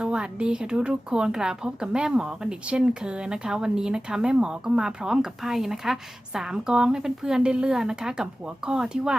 สวัสดีค่ะทุกทุกๆคนกลับพบกับแม่หมอกันอีกเช่นเคยนะคะ วันนี้นะคะแม่หมอก็มาพร้อมกับไพ่นะคะสามกองให้เพื่อนๆได้เลือกนะคะ กับหัวข้อที่ว่า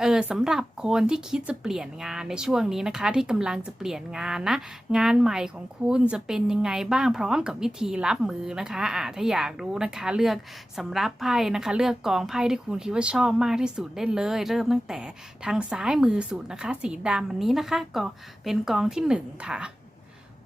เออสำหรับคนที่คิดจะเปลี่ยนงานในช่วงนี้นะคะ ที่กำลังจะเปลี่ยนงานนะ งานใหม่ของคุณจะเป็นยังไงบ้างพร้อมกับวิธีรับมือนะคะอ่าถ้าอยากรู้นะคะ เลือกสำรับไพ่นะคะ เลือกกองไพ่ที่คุณคิดว่าชอบมากที่สุดได้เลย เริ่มตั้งแต่ทางซ้ายมือสุดนะคะ สีดำอันนี้นะคะ ก็เป็นกองที่หนึ่งค่ะ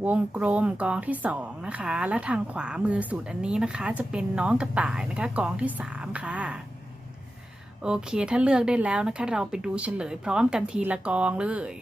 วงกลมกองที่สองนะคะ และทางขวามือสุดอันนี้นะคะ จะเป็นน้องกระต่ายนะคะ กองที่สามค่ะ โอเค ถ้าเลือกได้แล้วนะคะ เราไปดูเฉลยพร้อมกันทีละกองเลย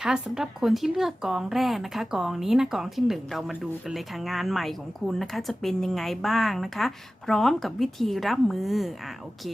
ค่ะสำหรับคนที่เลือกกองแรกนะคะ กองนี้นะกองที่หนึ่งเรามาดูกันเลยค่ะงานใหม่ของคุณนะคะ จะเป็นยังไงบ้างนะคะ พร้อมกับวิธีรับมืออ่าโอเค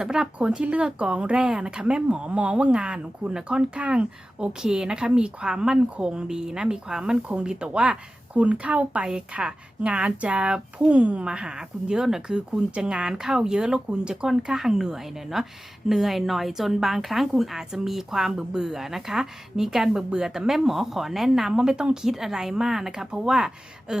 สำหรับคนที่เลือกกองแรกนะคะ แม่หมอมองว่างานของคุณนะค่อนข้างโอเคนะคะ มีความมั่นคงดีนะมีความมั่นคงดีแต่ว่า คุณเข้าไปค่ะ งานจะพุ่งมาหาคุณเยอะหน่อยคือ คุณจะงานเข้าเยอะแล้วคุณจะค่อนข้างเหนื่อยหน่อยเนาะเหนื่อยหน่อยจนบางครั้งคุณอาจจะมีความเบื่อเบื่อๆนะคะ มีการเบื่อเบื่อๆแต่แม่หมอขอแนะนำว่าไม่ต้องคิดอะไรมากนะคะ เพราะว่าเออ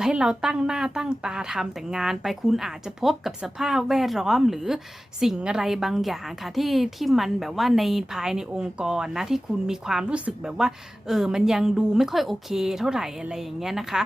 ให้เราตั้งหน้าตั้งตาทำแต่งานไปคุณอาจจะพบกับสภาพแวดล้อมหรือสิ่งอะไรบางอย่างค่ะที่ที่มันแบบว่าในภายในองค์กรนะที่คุณมีความรู้สึกแบบว่าเออมันยังดูไม่ค่อยโอเค เท่าไหร่อะไรอย่างเงี้ยนะคะ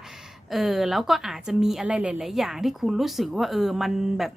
เออแล้วก็อาจจะมีอะไรหลาย ๆ อย่างที่คุณรู้สึกว่าเออมันแบบ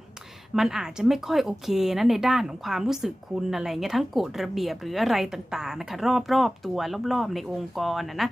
มันอาจจะไม่ค่อยโอเคนะในด้านของความรู้สึกคุณอะไรเงี้ยทั้งกฎระเบียบหรืออะไรต่าง ๆ นะคะ รอบ ๆ ตัวรอบ ๆ ในองค์กรนะนะ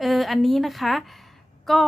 เอออันนี้นะคะก็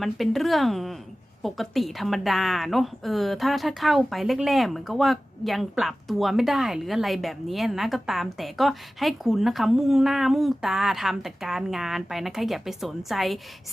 มันเป็นเรื่อง ปกติธรรมดาเนาะเออถ้าถ้าเข้าไปแรกๆเหมือนกับว่ายังปรับตัวไม่ได้หรืออะไรแบบนี้นะก็ตามแต่ก็ให้คุณนะคะมุ่งหน้ามุ่งตาทำแต่การงานไปนะคะ อย่าไปสนใจ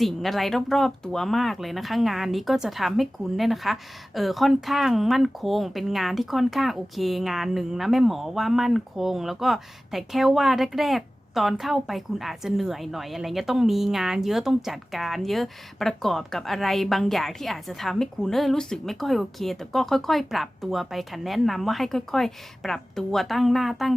สิ่งอะไรรอบๆตัวมากเลยนะคะ งานนี้ก็จะทำให้คุณเนี่ยนะคะเออค่อนข้างมั่นคง เป็นงานที่ค่อนข้างโอเค งานหนึ่งนะแม่หมอว่ามั่นคง แล้วก็แต่แค่ว่าแรกๆ ตอนเข้าไปคุณอาจจะเหนื่อยหน่อยอะไรเงี้ยต้องมีงานเยอะต้องจัดการเยอะประกอบกับอะไรบางอย่างที่อาจจะทำให้คุณเออรู้สึกไม่ค่อยโอเค แต่ก็ค่อย ๆ ปรับตัวไปค่ะแนะนำว่าให้ค่อย ๆ ปรับตัวตั้งหน้าตั้ง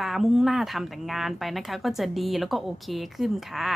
ตามุ่งหน้าทำแต่งานไปนะคะ ก็จะดีแล้วก็โอเคขึ้นค่ะ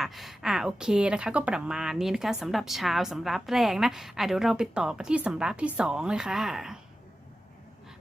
อ่าโอเคนะคะ ก็ประมาณนี้นะคะสำหรับชาวสำรับแรกนะอะเดี๋ยวเราไปต่อกันที่สำรับที่สองเลยค่ะ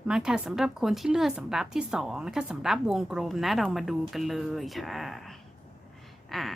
มาค่ะสำหรับคนที่เลือกสำรับที่สองนะคะสำรับวงกลมนะเรามาดูกันเลยค่ะ อ่า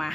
มา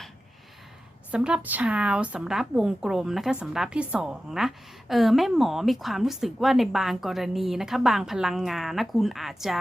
สำหรับชาวสำหรับวงกลมนะคะสำหรับที่สองนะเออแม่หมอมีความรู้สึกว่าในบางกรณีนะคะบางพลังงานนะคุณอาจจะ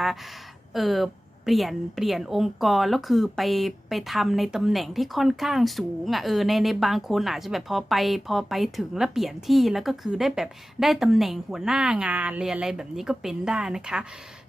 เออ เปลี่ยนเปลี่ยนองค์กรแล้วคือไปไปทำในตำแหน่งที่ค่อนข้างสูงอะเออในในบางคนอาจจะแบบพอไปพอไปถึงแล้วเปลี่ยนที่แล้วก็คือได้แบบได้ตำแหน่งหัวหน้างานเลยอะไรแบบนี้ก็เป็นได้นะคะ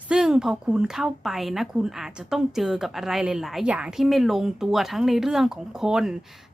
ซึ่งพอคุณเข้าไปนะคุณอาจจะต้องเจอกับอะไรหลาย ๆ อย่างที่ไม่ลงตัวทั้งในเรื่องของคน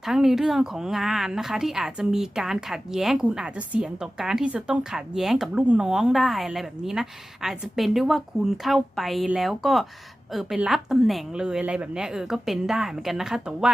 ทั้งในเรื่องของงานนะคะ ที่อาจจะมีการขัดแย้ง คุณอาจจะเสี่ยงต่อการที่จะต้องขัดแย้งกับลูกน้องได้อะไรแบบนี้นะอาจจะเป็นด้วยว่าคุณเข้าไปแล้วก็ เออไปรับตำแหน่งเลยอะไรแบบนี้เออก็เป็นได้เหมือนกันนะคะ แต่ว่า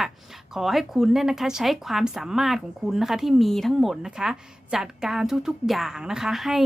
ขอให้คุณเนี่ยนะคะใช้ความสามารถของคุณนะคะที่มีทั้งหมดนะคะ จัดการทุกๆอย่างนะคะให้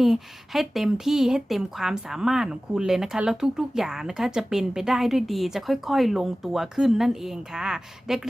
ให้เต็มที่ให้เต็มความสามารถของคุณเลยนะคะแล้วทุกๆอย่างนะคะจะเป็นไปได้ด้วยดีจะค่อยๆลงตัวขึ้นนั่นเองค่ะ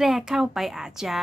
แรกๆเข้าไปอาจจะ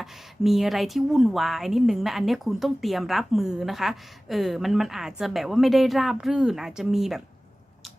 มีอะไรที่วุ่นวายนิดนึงนะอันนี้คุณต้องเตรียมรับมือนะคะเออมันมันอาจจะแบบว่าไม่ได้ราบรื่นอาจจะมีแบบ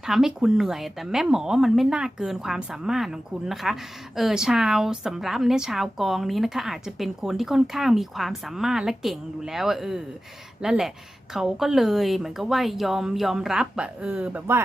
ทำให้คุณเหนื่อย แต่แม่หมอว่ามันไม่น่าเกินความสามารถของคุณนะคะเออชาวสำรับเนี่ยชาวกองนี้นะคะ อาจจะเป็นคนที่ค่อนข้างมีความสามารถและเก่งอยู่แล้วเออแล้วแหละเขาก็เลยเหมือนกับว่ายอมยอมรับอะเออแบบว่า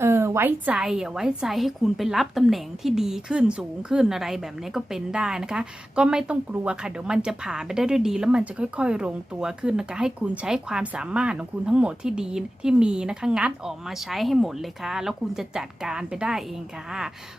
เออไว้ใจอะไว้ใจให้คุณไปรับตำแหน่งที่ดีขึ้นสูงขึ้นอะไรแบบนี้ก็เป็นได้นะคะ ก็ไม่ต้องกลัวค่ะเดี๋ยวมันจะผ่านไปได้ด้วยดี แล้วมันจะค่อยๆลงตัวขึ้นนะคะ ให้คุณใช้ความสามารถของคุณทั้งหมดที่ดีที่มีนะคะงัดออกมาใช้ให้หมดเลยค่ะ แล้วคุณจะจัดการไปได้เองค่ะ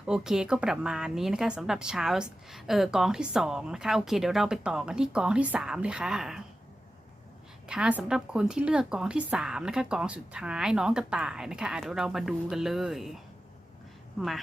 โอเคก็ประมาณนี้นะคะสำหรับชาวเออกองที่สองนะคะโอเค เดี๋ยวเราไปต่อกันที่กองที่สามเลยค่ะ ค่ะสำหรับคนที่เลือกกองที่สามนะคะกองสุดท้ายน้องกระต่ายนะคะะเดี๋ยวเรามาดูกันเลยมา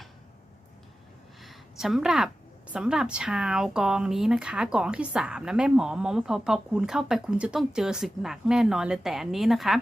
สำหรับสำหรับชาวกองนี้นะคะกองที่สามนะแม่หมอมองว่าพอพอคุณเข้าไปคุณจะต้องเจอศึกหนักแน่นอนเลยแต่อันนี้นะคะ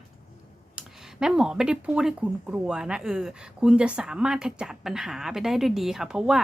แม่หมอไม่ได้พูดให้คุณกลัวนะเออ คุณจะสามารถขจัดปัญหาไปได้ด้วยดีค่ะ เพราะว่า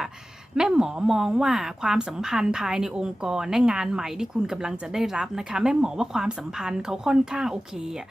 แม่หมอมองว่าความสัมพันธ์ภายในองค์กรในงานใหม่ที่คุณกำลังจะได้รับนะคะ แม่หมอว่าความสัมพันธ์เขาค่อนข้างโอเคอะ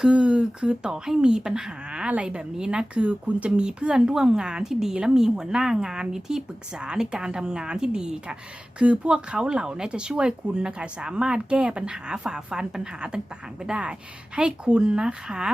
คือคือต่อให้มีปัญหาอะไรแบบนี้นะคือคุณจะมีเพื่อนร่วมงานที่ดี และมีหัวหน้างานมีที่ปรึกษาในการทำงานที่ดีค่ะ คือพวกเขาเหล่านี้จะช่วยคุณนะคะ สามารถแก้ปัญหาฝ่าฟันปัญหาต่างๆ ไปได้ ให้คุณนะคะ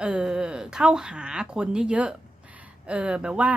เเข้าหาคนเยอะๆ เออแบบว่า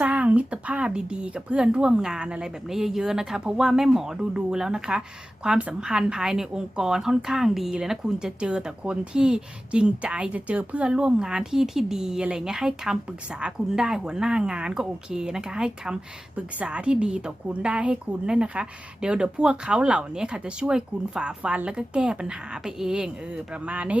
สร้างมิตรภาพดีๆ กับเพื่อนร่วมงานอะไรแบบนี้เยอะๆนะคะ เพราะว่าแม่หมอดูๆแล้วนะคะ ความสัมพันธ์ภายในองค์กรค่อนข้างดีเลยนะคุณจะเจอแต่คนที่จริงใจจะเจอเพื่อนร่วมงานที่ที่ดีอะไรเงี้ยให้คำปรึกษาคุณได้หัวหน้างานก็โอเคนะคะ ให้คำปรึกษาที่ดีต่อคุณได้ให้คุณเนี่ยนะคะ เดี๋ยวเดี๋ยวพวกเขาเหล่านี้ค่ะจะช่วยคุณฝ่าฟันแล้วก็แก้ปัญหาไปเองเออประมาณให้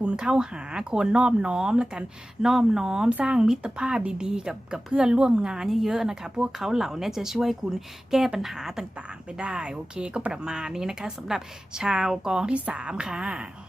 คุณเข้าหาคนนอบน้อมแล้วกันนอบน้อมสร้างมิตรภาพดีๆ กับกับกับเพื่อนร่วมงานเยอะๆนะคะ พวกเขาเหล่านี้จะช่วยคุณแก้ปัญหาต่างๆ ไปได้ โอเค ก็ประมาณนี้นะคะสำหรับชาวกองที่ 3 ค่ะ